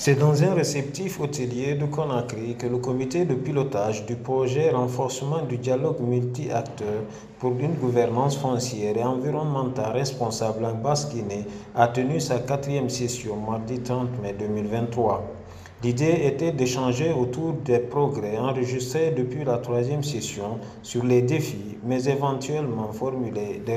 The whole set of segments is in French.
C'est dans un réceptif hôtelier de Conakry que le comité de pilotage du projet renforcement du dialogue multi-acteurs pour une gouvernance foncière et environnementale responsable en Basse-Guinée a tenu sa quatrième session mardi 30 mai 2023. L'idée était d'échanger autour des progrès enregistrés depuis la troisième session sur les défis, mais éventuellement formuler des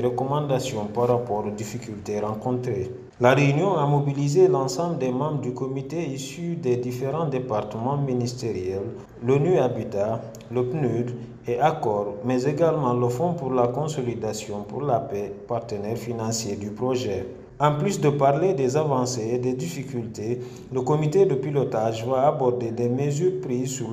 recommandations par rapport aux difficultés rencontrées. La réunion a mobilisé l'ensemble des membres du comité issus des différents départements ministériels, l'ONU Habitat, le PNUD et Accor, mais également le Fonds pour la consolidation pour la paix, partenaire financier du projet. En plus de parler des avancées et des difficultés, le comité de pilotage va aborder des mesures prises sur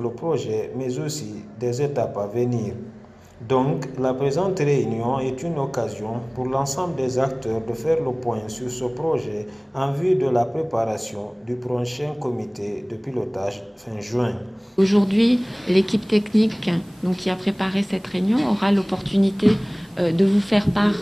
le projet, mais aussi des étapes à venir. Donc, la présente réunion est une occasion pour l'ensemble des acteurs de faire le point sur ce projet en vue de la préparation du prochain comité de pilotage fin juin. Aujourd'hui, l'équipe technique donc, qui a préparé cette réunion aura l'opportunité euh, de vous faire part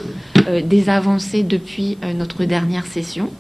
des avancées depuis euh, notre dernière session.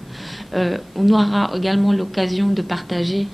on aura également l'occasion de partager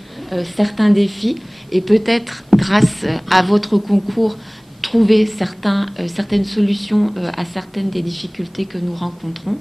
certains défis et peut-être grâce à votre concours trouver certains, euh, certaines solutions euh, à certaines des difficultés que nous rencontrons.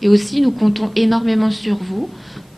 Et aussi, nous comptons énormément sur vous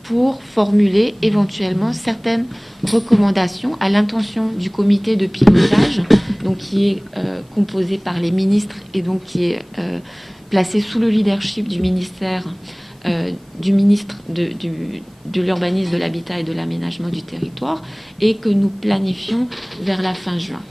pour formuler éventuellement certaines recommandations à l'intention du comité de pilotage, donc qui est euh, composé par les ministres et donc qui est placé sous le leadership du ministère du ministre de, l'urbanisme, de l'habitat et de l'aménagement du territoire, et que nous planifions vers la fin juin.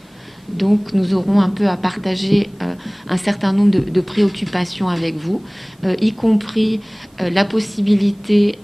Donc nous aurons un peu à partager euh, un certain nombre de, préoccupations avec vous, euh, y compris euh, la possibilité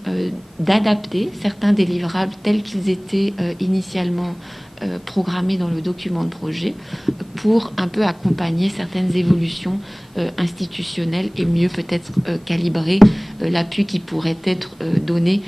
d'adapter certains délivrables tels qu'ils étaient initialement programmés dans le document de projet pour un peu accompagner certaines évolutions institutionnelles et mieux peut-être calibrer l'appui qui pourrait être donné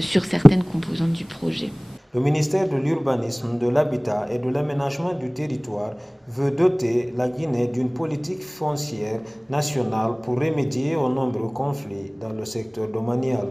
sur certaines composantes du projet. Le ministère de l'Urbanisme, de l'Habitat et de l'Aménagement du Territoire veut doter la Guinée d'une politique foncière nationale pour remédier aux nombreux conflits dans le secteur domanial.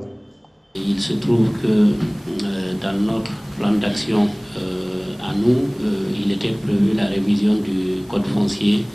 Il se trouve que euh, dans notre plan d'action euh, à nous, euh, il était prévu la révision du code foncier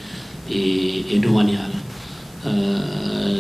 et, et domanial.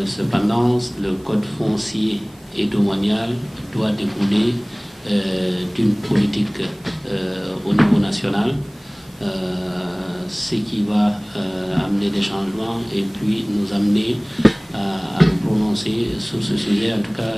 cependant, le code foncier et domanial doit découler euh, d'une politique euh, au niveau national, euh, ce qui va amener des changements et puis nous amener à, nous prononcer sur ce sujet. En tout cas,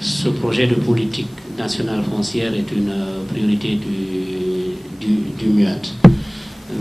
ce projet de politique nationale foncière est une priorité du, du, du MUAT.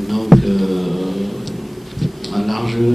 Donc,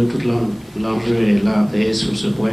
tout l'enjeu est là et sur ce point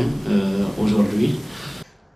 aujourd'hui.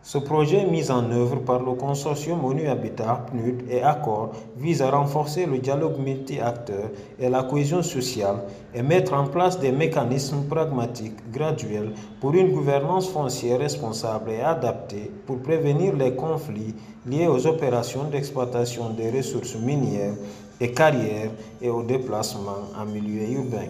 Ce projet mis en œuvre par le consortium ONU Habitat, PNUD et Accor vise à renforcer le dialogue multi-acteurs et la cohésion sociale et mettre en place des mécanismes pragmatiques graduels pour une gouvernance foncière responsable et adaptée pour prévenir les conflits liés aux opérations d'exploitation des ressources minières et carrières et aux déplacements en milieu urbain.